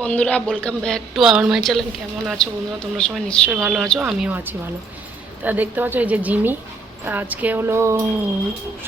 বন্ধুরা welcome back to our my channel কেমন আছো বন্ধুরা? তোমরা সবাই নিশ্চয়ই ভালো আছো, আমিও আছি ভালো। তা দেখতে পাচ্ছ এই যে জিমি, আজকে হলো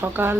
সকাল,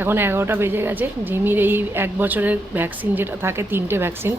এখন এগারোটা বেজে গেছে। জিমির এই এক বছরের ভ্যাকসিন যেটা থাকে, তিনটে ভ্যাকসিন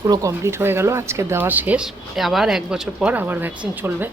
পুরো কমপ্লিট হয়ে গেল, আজকে দেওয়া শেষ। আবার এক বছর পর আবার ভ্যাকসিন চলবে।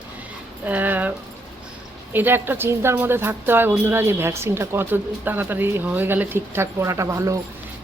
এটা একটা চিন্তার মধ্যে থাকতে হয় বন্ধুরা, যে ভ্যাকসিনটা কত তাড়াতাড়ি হয়ে গেলে ঠিকঠাক পড়াটা ভালো।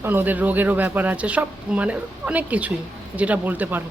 কারণ ওদের রোগেরও ব্যাপার আছে, সব মানে অনেক কিছুই যেটা বলতে পারো।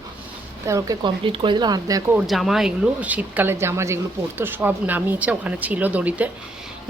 তা ওকে কমপ্লিট করে দিলাম। আর দেখো ওর জামা এগুলো, শীতকালের জামা যেগুলো পরতো, সব নামিয়েছে, ওখানে ছিল দড়িতে।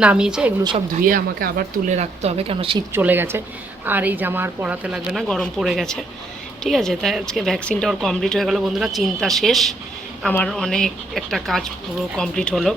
নামিয়েছে, এগুলো সব ধুয়ে আমাকে আবার তুলে রাখতে হবে কেন শীত চলে গেছে। আর এই জামা আর পরাতে লাগবে না, গরম পড়ে গেছে। ঠিক আছে, তাই আজকে ভ্যাকসিনটা ওর কমপ্লিট হয়ে গেল। বন্ধুরা, চিন্তা শেষ। আমার অনেক একটা কাজ পুরো কমপ্লিট হলো।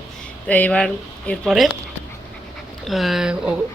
তাই এবার, এরপরে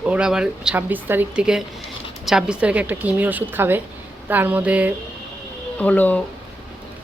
ওর আবার ছাব্বিশ তারিখ থেকে ছাব্বিশ তারিখে একটা কিমি ওষুধ খাবে। তার মধ্যে হলো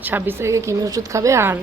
ছাব্বিশ তারিখে কিমি ওষুধ খাবে আর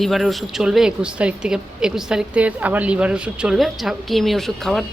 লিভারের ওষুধ চলবে, একুশ তারিখ থেকে, একুশ তারিখ থেকে আবার লিভারের ওষুধ চলবে। কিমি ওষুধ খাওয়ার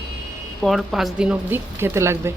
পর পাঁচ দিন অবধি খেতে লাগবে।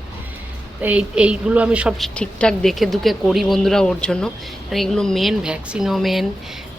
এই, এইগুলো আমি সব ঠিকঠাক দেখে দুকে করি বন্ধুরা ওর জন্য। আর এগুলো মেন ভ্যাকসিনও মেন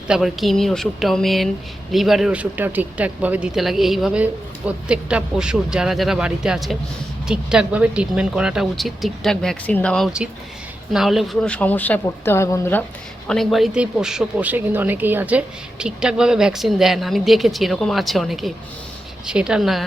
তারপর কিমির ওষুধটাও মেন লিভারের ওষুধটাও ঠিকঠাকভাবে দিতে লাগে। এইভাবে প্রত্যেকটা পশুর যারা যারা বাড়িতে আছে, ঠিকঠাকভাবে ট্রিটমেন্ট করাটা উচিত, ঠিকঠাক ভ্যাকসিন দেওয়া উচিত। না হলে কোনো সমস্যায় পড়তে হয় বন্ধুরা। অনেক বাড়িতেই পোষ্য পোষে, কিন্তু অনেকেই আছে, ঠিকঠাকভাবে ভ্যাকসিন দেয় না। আমি দেখেছি, এরকম আছে অনেকেই। সেটা না,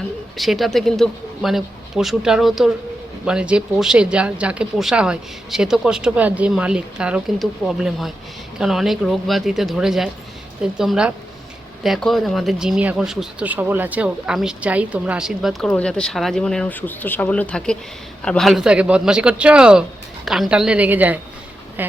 সেটাতে কিন্তু মানে পশুটারও তো মানে যে পোষে, যা, যাকে পোষা হয়, সে তো কষ্ট পায় আর যে মালিক, তারও কিন্তু প্রবলেম হয়। কারণ অনেক রোগ ব্যাধিতে ধরে যায়। তো তোমরা দেখো, আমাদের জিমি এখন সুস্থ সবল আছে। আমি চাই তোমরা আশীর্বাদ করো, ও যাতে সারা জীবন এরকম সুস্থ সবলও থাকে আর ভালো থাকে। বদমাশি করছ? কান টানলে রেগে যায়।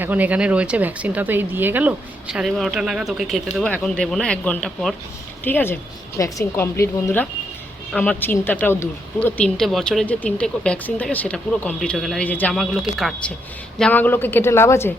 এখন এখানে রয়েছে ভ্যাকসিনটা তো এই দিয়ে গেল। সাড়ে বারোটা নাগাদ ওকে খেতে দেবো, এখন দেবো না, এক ঘণ্টা পর। ঠিক আছে? ভ্যাকসিন কমপ্লিট বন্ধুরা। আমার চিন্তাটাও দূর। পুরো তিনটে বছরের যে তিনটে ভ্যাকসিন থাকে, সেটা পুরো কমপ্লিট হয়ে গেল। আর এই যে জামাগুলোকে কাটছে, জামাগুলোকে কেটে লাভ আছে?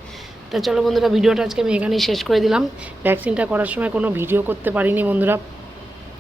তা চলো বন্ধুরা, ভিডিওটা আজকে আমি এখানেই শেষ করে দিলাম। ভ্যাকসিনটা করার সময় কোনো ভিডিও করতে পারিনি বন্ধুরা।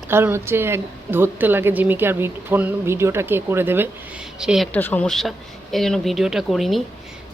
কারণ হচ্ছে এক ধরতে লাগে জিমিকে আর ফোন ভিডিওটা কে করে দেবে, সেই একটা সমস্যা। এই জন্য ভিডিওটা করিনি।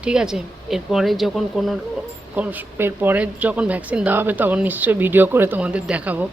ঠিক আছে? এরপরে যখন কোনো কোন- এরপরে যখন ভ্যাকসিন দেওয়া হবে, তখন নিশ্চয়ই ভিডিও করে তোমাদের দেখাবো।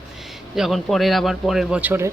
যখন পরের, আবার পরের বছরে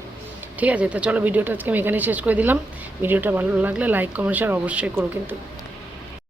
ঠিক আছে, তো চলো ভিডিওটা আজকে আমি এখানেই শেষ করে দিলাম। ভিডিওটা ভালো লাগলে লাইক কমেন্ট শেয়ার অবশ্যই করো কিন্তু।